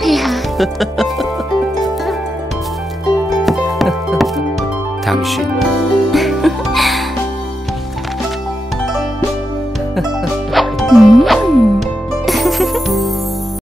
태아 당신. 음.